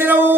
వచ్చినవు.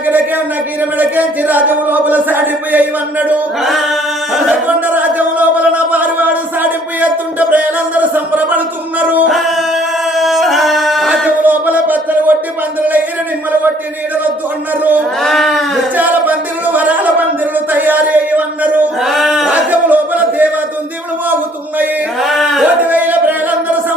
వినిపించి నగరకే నగీరమెడకేంచి రాజ్యం లోపల సాడిపోయి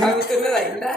కవితున్నది అయిందా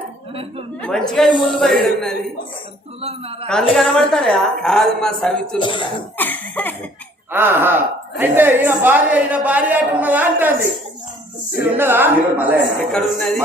మంచిగా ముందు కళ్ళు కనబడతాయా? కాదు మా ఆహా. అయితే ఈయన భార్య ఈయన భార్య అటు ఉన్నదా అంటుంది? ఉన్నదా? ఎక్కడ ఉన్నది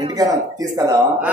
ఇంటికైనా తీసుకెళ్దావా? ఆ,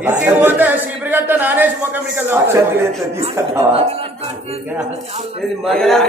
ఇంటికి పోతే చీపురు గట్ట నానేసి ముఖం మీకు అక్షంతలు ఎత్తే తీసుకెళ్దావా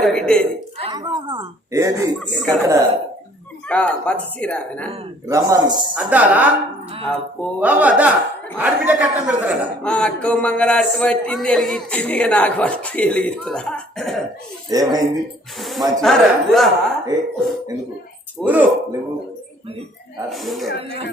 బిడ్డేది ఏది? ఇక్కడ పచ్చి చీర? రమ్మను. అద్దాలా? అబ్బో. బాబా అద్దా? ఆడబిడ్డ కట్టం పెడతారట మా అక్క మంగళారతి పట్టింది వెలిగించింది ఇక నాకు పట్టి వెలిగిస్తుందా ఏమైంది? ఎందుకు? ఊరు.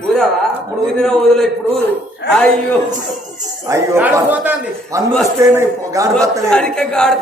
ఊరావా? ఇప్పుడు ఊదిన ఊదులో ఇప్పుడు ఊరు. అయ్యో. అయ్యో పన్ను వస్తేనే గాడి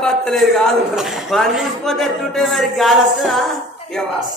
పత్తలేదు. కాదు. పండించిపోతే ఎట్లుంటే మరి? గాలి వస్తుందా?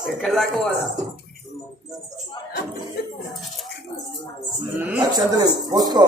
ఎక్కడి దాకా పోదా పోసుకో.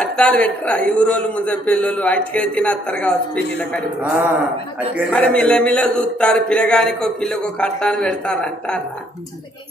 అత్తాలు పెట్టరా ఈ ఊరోళ్ళు ముందర పిల్లలు అటుకే తినేస్తారు కావచ్చు పెళ్ళిళ్ళ కడి ఆ, అట్లే మరి మిల్ల మిల్ల చూస్తారు పిల్లగానికో పిల్లకు కట్టాను పెడతారు అంటారా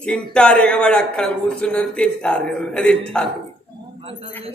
తింటారు ఎగబడి అక్కడ కూర్చున్నారు తింటారు తింటారు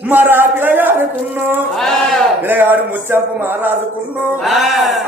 మరా పిల్లగాడుకున్ను పిల్లగాడు ముచ్చంపు మహారాజుకున్ను.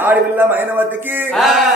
ఆడిపిల్ల మైనవతికి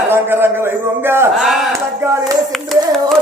రంగ రంగ వైభవంగా తగ్గాలి వేసిందే ఓ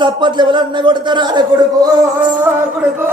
సప్పట్లు ఎవరన్నా కొడతారా? కొడుకు కొడుకు.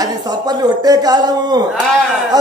అది సప్పట్లు కొట్టే కాలము. ఆ.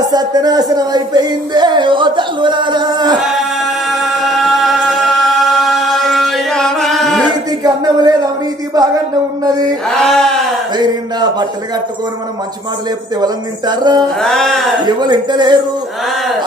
సత్యనాశనం అయిపోయిందే ఓ తల్లురారా బట్టలు కట్టుకొని మనం మంచి మాట లేకపోతే ఎవరు తింటారా ఎవరు వింటలేరు?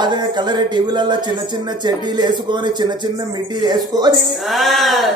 అదే కలర్ టీవీలలో చిన్న చిన్న చెడ్డీలు వేసుకొని చిన్న చిన్న మిడ్డీలు వేసుకొని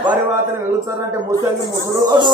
వారి వాతను వెళ్తారంటే ముసలి ముసలోడు.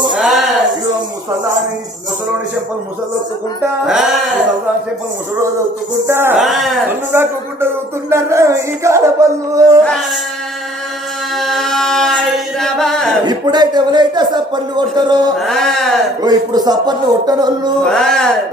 ఇగో ముసలాని ముసలోని చెప్పలు ముసలు ఒత్తుకుంటా. ముసలాని చెప్పలు ముసలోడు ఒత్తుకుంటా. పళ్ళు చూస్తుంటారా ఈ కాల పళ్ళు ఇప్పుడైతే ఎవరైతే సప్పట్లు కొట్టరో ఇప్పుడు సప్పట్లు కొట్టనోళ్ళు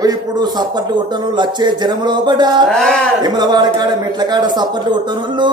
ఇప్పుడు సప్పట్లు కొట్టనోళ్ళు వచ్చే జనం లోపట ఎమలవాడ కాడ మెట్ల కాడ సప్పట్లు కొట్టనోళ్ళు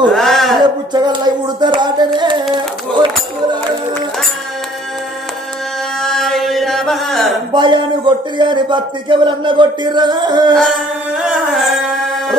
పుచ్చగల్ల ఉడతారాటనే భయాన్ని కొట్టి గాని భక్తికి ఎవరన్నా కొట్టిరా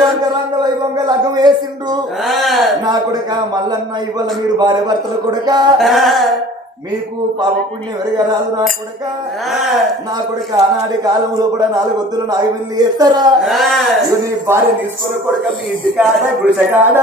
రంగ రంగ వైభవంగా లగ్గం వేసిండు నా కొడుక మల్లన్న ఇవాళ మీరు భార్య భర్తల కొడుక. మీకు పాప పుణ్యం ఎరగరాదు నా కొడుక. నా కొడుక ఆనాటి కాలంలో కూడా నాలుగు వద్దులు నాలుగు వెళ్ళి ఎత్తరా నీ భార్య తీసుకున్న కొడుక మీ ఇంటి కాడ గుడిసె కాడ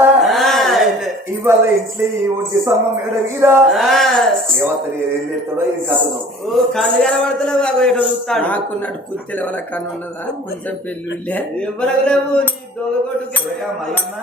ఇవాళ ఇంట్లో ఈ ఒంటి సమ్మ మేడ మీద ఏమత్తని ఏం చేస్తాడో ఏం కథను కళ్ళు కనబడతలేవు చూస్తాడు? నాకున్నట్టు పుత్తెల వాళ్ళ కన్ను ఉన్నదా కొంచెం పెళ్ళిళ్ళే. ఎవరకు లేవు నీ దొంగ కొడుక. మల్లన్న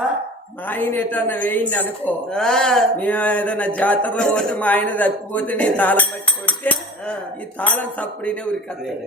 మా ఆయన ఎటన్నా వేయింది అనుకో మేము ఏదైనా జాతరలో పోతే మా ఆయన తప్పిపోతే నీ తాళం పట్టి కొడితే ఈ తాళం సప్పుడినే ఉరికత్తాడు.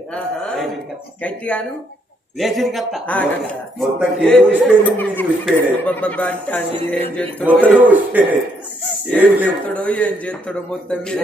గట్టిగాను? లేచింది కత్త. ఏం చేస్తాడో. ఏం చెప్తాడో చేస్తాడో మొత్తం మీద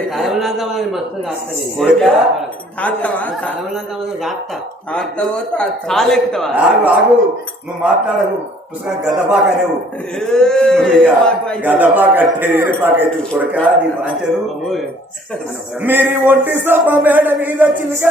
తాతవా తాతవో తాత పుస్తకం గద్దపాక అనేవు గద్దపాక అంటే వేరే పాక అయితే కొడక నీ పాంచను మీరు ఒంటి సభ మేడ మీద చిలుక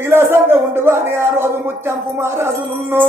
విలాసంగా ఉండుగా అని ఆ రోజు ముత్యంపు మహారాజు నున్ను.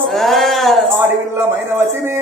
ఆడివిల్లమైన వచ్చిని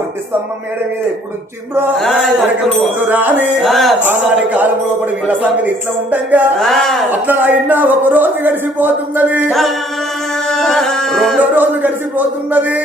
ఒంటి స్తంభం మేడ మీద ఎప్పుడు ఉండు రాని ఆనాటి కాలంలో కూడా వీళ్ళ సంగతి ఇట్లా ఉండంగా. అట్లా అయినా ఒక రోజు గడిచిపోతున్నది రెండో రోజు గడిచిపోతున్నది.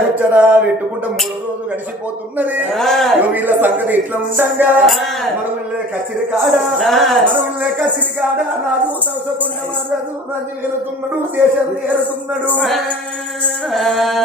ముచ్చట పెట్టుకుంటే మూడో రోజు గడిచిపోతున్నది. వీళ్ళ సంగతి ఇట్లా ఉండంగా. మనవుల్లే కచ్చిరి కాడ మనవుల్లే కచ్చిరి కాడ రాజు తవసకుండా రాజు రాజు దేశం ఏరుతున్నాడు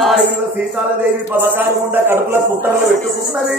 ఆడిలో సీతాలదేవి పథకారం ఉండ కడుపుల పుట్టలు పెట్టుకున్నది.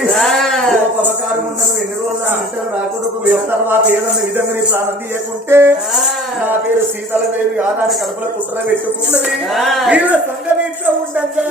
ఓ పథకారం ఉండదు ఎన్ని రోజులు అంటారు నా కొడుకు వేల తర్వాత ఏదన్నా విధంగా నీ ప్రాణం తీయకుంటే నా పేరు సీతాలదేవి ఆనాడు కడుపుల పుట్టలు పెట్టుకున్నది. వీళ్ళ సంగతి ఇట్లా ఉండగా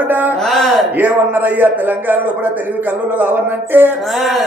తోలోపట ఏమన్నారయ్యా? తెలంగాణలో కూడా తెలుగు కళ్ళులో కావనంటే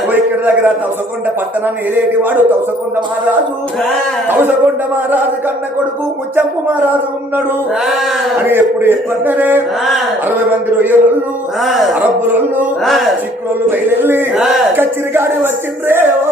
ఓ ఇక్కడ దగ్గర తవసకొండ పట్టణాన్ని ఏలేటి వాడు? తవసకొండ మహారాజు. తవసకొండ మహారాజు కన్న కొడుకు ముచ్చంపు మహారాజు ఉన్నాడు. అని ఎప్పుడు ఎప్పుడనే అరవై మంది రొయ్యలు అరబ్బులొల్లు చిక్కులొల్లు బయలుదేరి కచ్చిరిగాడి వచ్చిండ్రే ఓ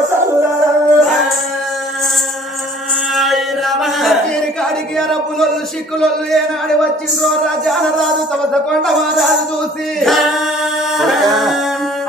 కాడికి అరబ్బులొల్లు సిక్కులొల్లు ఏనాడు వచ్చిండ్రో రాజాన రాజు తవసకొండ మహారాజు చూసి.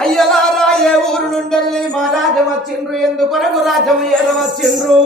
అయ్యలారా ఏ ఊరు నుండి మా రాజం వచ్చిండ్రు? ఎందుకొరకు రాజం రాజ్యం ఏలవచ్చిండ్రు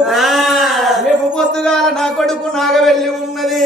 రేపు పొద్దుగాల నా కొడుకు నాగవెల్లి ఉన్నది.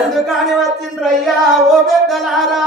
ఎందుకని వచ్చిండ్రు అయ్యా ఓ పెద్దలారా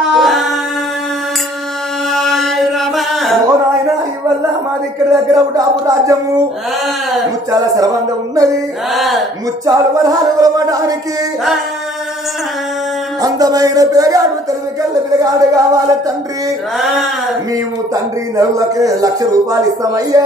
మా దగ్గర డాబు రాజ్యము ముచ్చాల సర్వంగ ఉన్నది. ముచ్చాలు వరహాలు కొలవడానికి అందమైన పేగాడు తెలివి కళ్ళ పిల్లగాడు కావాలి తండ్రి. మేము తండ్రి నెలలకి లక్ష రూపాయలు ఇస్తామయ్యా.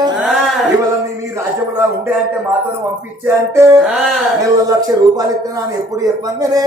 ఇవన్నీ మీ రాజ్యంలో ఉండే అంటే మాతో పంపించే అంటే నెల లక్ష రూపాయలు ఇస్తున్నాను ఎప్పుడు చెప్పంగానే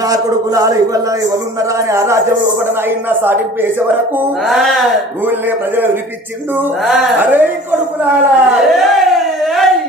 నా కొడుకులాల ఇవల్ల ఎవరున్నారా అని ఆ రాజ్యంలో ఒకటి నాయన సాటింపు వేసే వరకు ఊళ్ళే ప్రజలు వినిపించిండు. అరే కొడుకులారా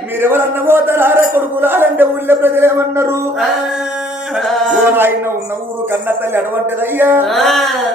మీరెవరన్నా పోతారా? కొడుకులారంటే ఊళ్ళో ప్రజలు ఏమన్నారు? ఓ నాయన ఉన్న ఊరు కన్న తల్లి అటువంటిదయ్యా.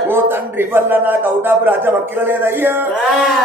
ఓ తండ్రి వల్ల నాకు అవుటాపు రాజ్యం అక్కిలలేదయ్యా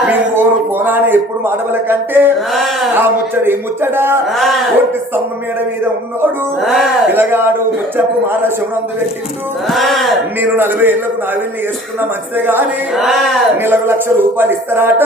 మీ ఊరు పోనాని ఎప్పుడు మాటవల కంటే ఆ. ముచ్చడి ఈ ముచ్చట ఒంటి స్తంభం మీద మీద ఉన్నోడు పిలగాడు ముచ్చపు మార శివనందు పెట్టిండు. నేను నలభై ఏళ్ళకు నా వెళ్ళి వేసుకున్నా మంచిదే గాని నెలకు లక్ష రూపాయలు ఇస్తారాట?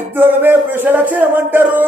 ఉద్యోగమే పురుష లక్షణం అంటారు.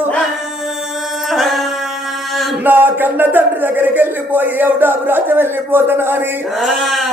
నా కన్న తండ్రి దగ్గరికి వెళ్ళిపోయి ఎవడాబు రాజ్యం వెళ్ళిపోతానా అని.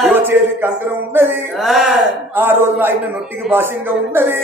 ఓ చేతి కంకరం ఉన్నది. ఆ. రోజు ఆయన నొట్టికి భాషంగా ఉన్నది.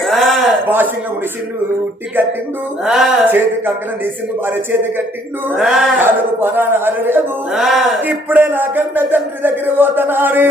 భాషంగా ఉడిసిండు ఉట్టి కట్టిండు. చేతి కంకరం తీసిండు భార్య చేతి కట్టిండు. కాళ్ళకు పనాన ఆరలేదు ఇప్పుడే నా కన్న తండ్రి దగ్గర పోతానా అని.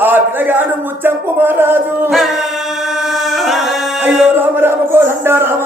ఆ. పిల్లగాడు ముచ్చంపు మహారాజు. అయ్యో రామ రామ కోదండ రామ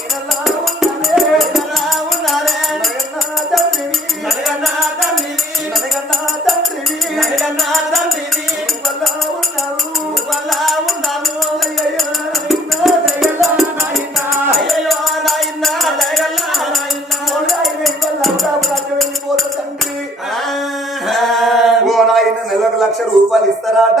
రూపాయలు ఇస్తారాట?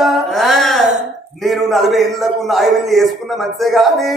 నేను నలభై ఏళ్ళకు నాయ వెళ్ళి వేసుకున్న మంచిదే గాని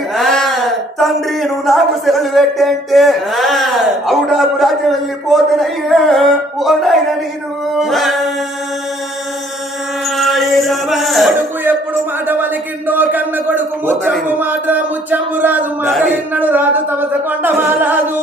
తండ్రి నువ్వు నాకు సెలవు పెట్టంటే అవుడాకు రాజ్యం వెళ్ళిపోతానయ్యా ఓ నాయన నేను. కొడుకు ఎప్పుడు మాట వలికిండో కన్న కొడుకు ముచ్చంపు మాట ముచ్చంపు రాదు మాట విన్నడు రాదు తవస కొండ రాదు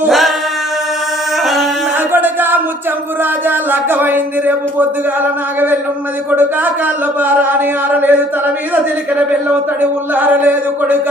ముచ్చంపు రాజా లగ్గమైంది రేపు పొద్దుగాల నాగవెల్లున్నది కొడుక కాళ్ళ పారాని ఆరలేదు తల మీద తిలికిన బెల్లం తడి ఉల్లారలేదు కొడుక.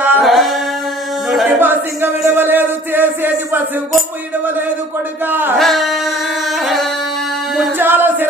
సింగం విడవలేదు చేసేది పసి కొమ్ము ఇడవలేదు కొడుక.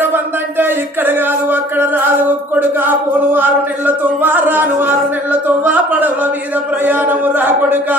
శిరబందంటే ఇక్కడ కాదు అక్కడ రాదు. కొడుక పోను ఆరు నెలలతో వా రాను ఆరు నెలలతో వా. పడవల మీద ప్రయాణము రా కొడుక.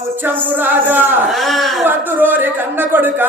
ముచ్చంపు రాజా. వద్దు రోరి కన్న కొడుక.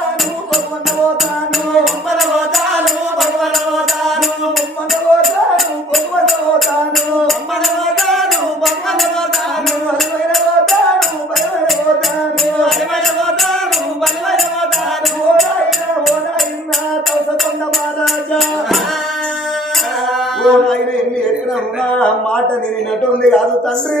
నేను వినటుంది కాదు తండ్రి.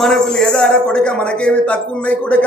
మనకు లేదా కొడుక మనకేమి తక్కువ ఉన్నాయి కొడుక?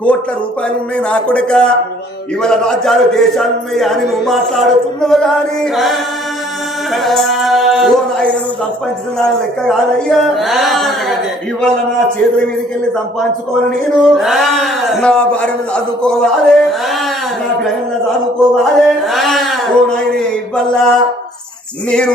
కోట్ల రూపాయలు ఉన్నాయి నా కొడుక. ఇవాళ రాజ్యాలు దేశాలు ఉన్నాయి అని నువ్వు మాట్లాడుతున్నావు గాని. ఓ నాయన సంపాదించిన నా లెక్క కాదయ్యా. ఇవాళ నా చేతుల మీదకి వెళ్ళి సంపాదించుకోవాలి నేను. నా భార్యను చదువుకోవాలి. నా పిల్లలను చదువుకోవాలి. ఓ నాయన ఇవ్వాల నేను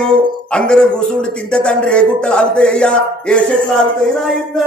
అందరం కూర్చుండి తింటే తండ్రి ఏ గుట్టలు ఆగుతాయి అయ్యా? ఏ చెట్లు ఆగుతాయి? నాయన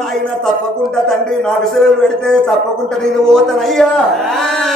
నాయన తప్పకుండా తండ్రి నాకు సెలవు పెడితే తప్పకుండా నేను పోతానయ్యా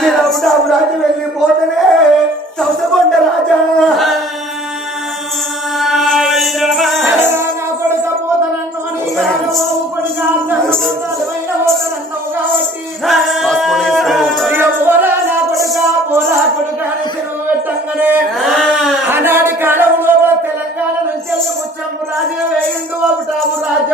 నేను అవుడు అవుడాకి వెళ్ళిపోతానే చౌసకొండ రాజా. నా కొడుక పోతనన్ను అని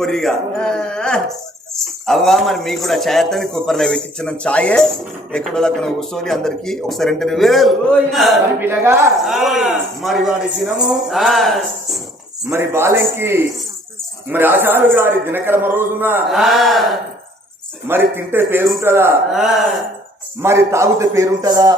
లేచిపోరిగా అవ్వా మరి మీకు కూడా ఛాయ్ అత్తని కుప్పర్లో పెట్టించిన ఛాయే ఎక్కడో దగ్గర కూర్చొని అందరికి ఒకసారి మరి వాడి దినము. మరి బాలెంకి మరి ఆశాలు గారి దినకర్మ రోజున. మరి తింటే పేరుంటదా? మరి తాగితే పేరుంటదా?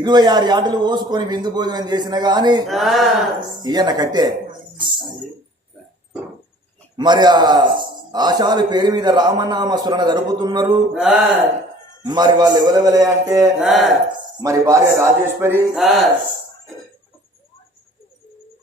ఇరవై ఆరు ఆటలు పోసుకొని విందు భోజనం చేసిన గాని ఈయన కట్టే. మరి ఆ ఆశాలు పేరు మీద రామనామ స్మరణ జరుపుతున్నారు మరి వాళ్ళు ఎవరెవరే అంటే మరి భార్య రాజేశ్వరి.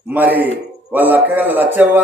మరి వాళ్ళ అక్కగల లచ్చవ్వ.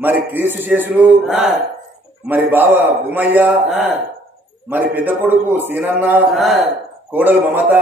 మరి క్రీస్తు చేసులు మరి బావ భూమయ్య. మరి పెద్ద కొడుకు సీనన్న. కోడలు మమత.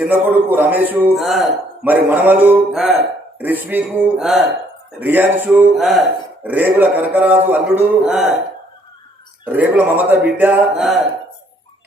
చిన్న కొడుకు రమేషు. మరి మనమలు రిష్మికు రియాన్షు రేగుల కనకరాజు అల్లుడు రేగుల మమత బిడ్డ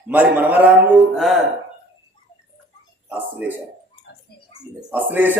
మరి మనమరాన్లు అశ్లేష. అశ్లేష.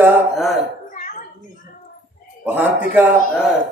వహాంతిక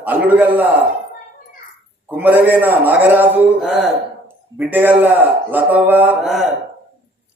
అల్లుడు గల్ల కుమ్మరవేన నాగరాజు బిడ్డగల్ల లతవ్వ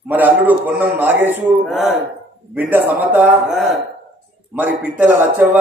మరి అల్లుడు పొన్నం నాగేశు బిడ్డ సమత మరి పిట్టల లచ్చవ్వ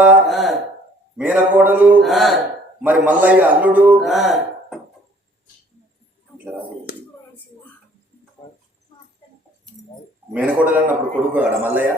మేనకోడలు మరి మల్లయ్య అల్లుడు. మేనకోడలు అన్నప్పుడు కొడుకు కదా మల్లయ్య?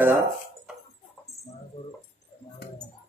కదా?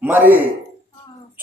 మరి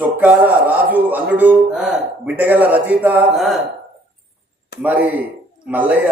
చొక్కాల రాజు అల్లుడు బిడ్డగల్ల రచయిత మరి మల్లయ్య.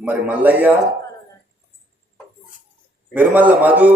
మరి మల్లయ్య. పెరుమల్ల మధు.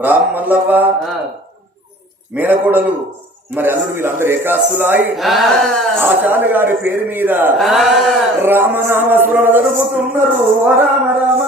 రామ్ మల్లవ్వ మేనకోడలు. మరి అల్లుడు వీళ్ళందరూ ఏకాస్తులాయి ఆచార్య గారి పేరు మీద రామనామ స్మరణ జరుపుతున్నారు. ఓ రామ రామ.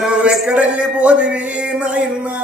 నువ్వెక్కడెళ్ళిపోదివి నాయన్నా?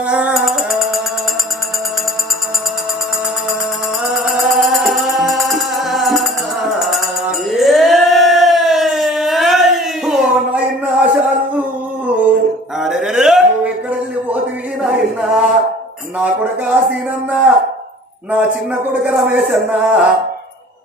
నా చిన్న కొడుకు రమేష్ అన్న.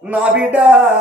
నా బిడ్డ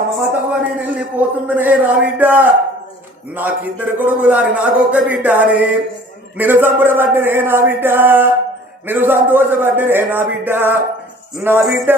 మమత నేను వెళ్ళిపోతుందనే నా బిడ్డ. నాకిద్దరు కొడుకులని నాకొక్క బిడ్డ అని. నేను సంబరపడ్డనే నా బిడ్డ. నేను సంతోషపడ్డనే నా బిడ్డ. నా బిడ్డ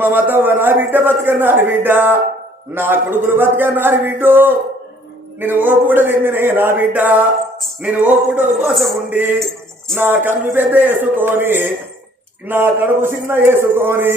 మమత నా బిడ్డ బతకన్నాను బిడ్డ. నా కొడుకులు బతకన్నాను బిడ్డు. నేను ఓ పూట తిన్ననే నా బిడ్డ. నేను ఓ పూట ఉపవాసం ఉండి నా కన్ను పెద్ద వేసుకొని నా కడుపు చిన్న వేసుకొని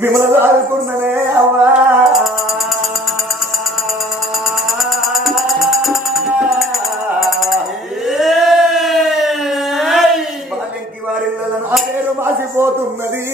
మిమ్మల్ని ఆదుకున్ననే అవ్వా. బాలింటి నా పేరు మాసిపోతున్నది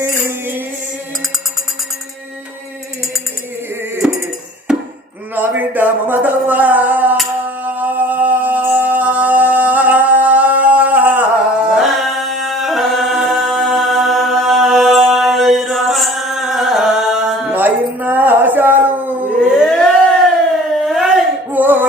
నా బిడ్డ మమతవ్వా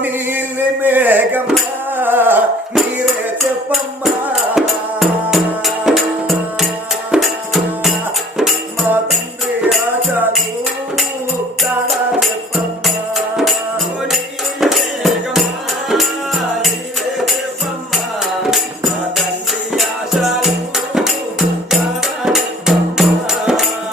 నీళ్ళు మేఘమ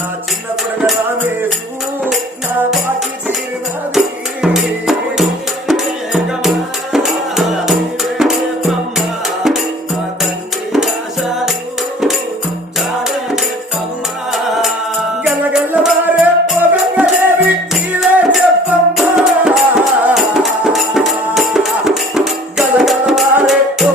నా చిన్న కొడక రామేశు.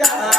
God.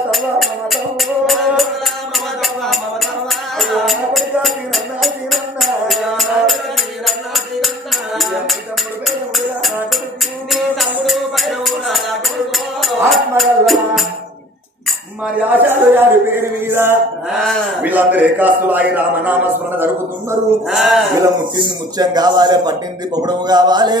కావాలి పట్టింది పొగడము కావాలి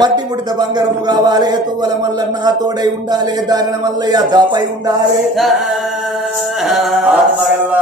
మట్టి ముడిత బంగారము కావాలి తువ్వల మల్ల నా తోడై ఉండాలి దానిన మల్లయ్య దాపై ఉండాలి.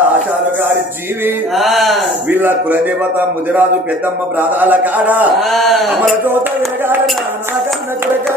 ఆశాలు గారి జీవి వీళ్ళ కులదేవత ముదిరాజు పెద్దమ్మ ప్రాణాల కాడా అమల చోట వినగాడ నా కన్న కురక